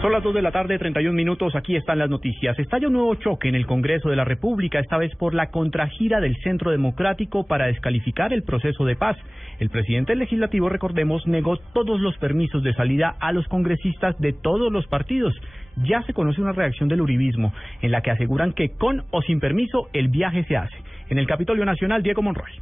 Son las 2 de la tarde, 31 minutos. Aquí están las noticias. Estalla un nuevo choque en el Congreso de la República, esta vez por la contragira del Centro Democrático para descalificar el proceso de paz. El presidente legislativo, recordemos, negó todos los permisos de salida a los congresistas de todos los partidos. Ya se conoce una reacción del uribismo, en la que aseguran que con o sin permiso el viaje se hace. En el Capitolio Nacional, Diego Monroy.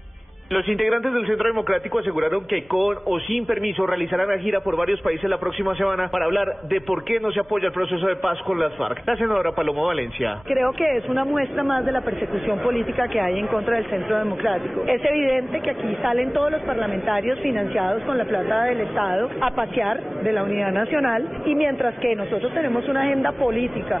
Los integrantes del Centro Democrático aseguraron que con o sin permiso realizarán la gira por varios países la próxima semana para hablar de por qué no se apoya el proceso de paz con las FARC. La senadora Paloma Valencia. Creo que es una muestra más de la persecución política que hay en contra del Centro Democrático. Es evidente que aquí salen todos los parlamentarios financiados con la plata del Estado a pasear de la unidad nacional y mientras que nosotros tenemos una agenda política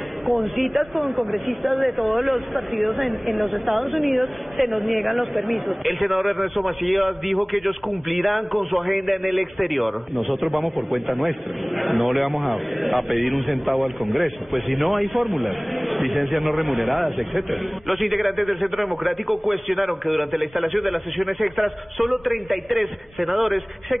con citas con congresistas de todos los partidos en, en los Estados Unidos, se nos niegan los permisos. El senador Ernesto Macías dijo que ellos cumplirán con su agenda en el exterior. Nosotros vamos por cuenta nuestra, no le vamos a, a pedir un centavo al Congreso. Pues si no hay fórmulas, licencias no remuneradas, etcétera. Los integrantes del Centro Democrático cuestionaron que durante la instalación de las sesiones extras, solo 33 senadores se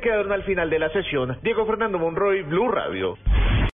quedaron al final de la sesión. Diego Fernando Monroy, Blue Radio.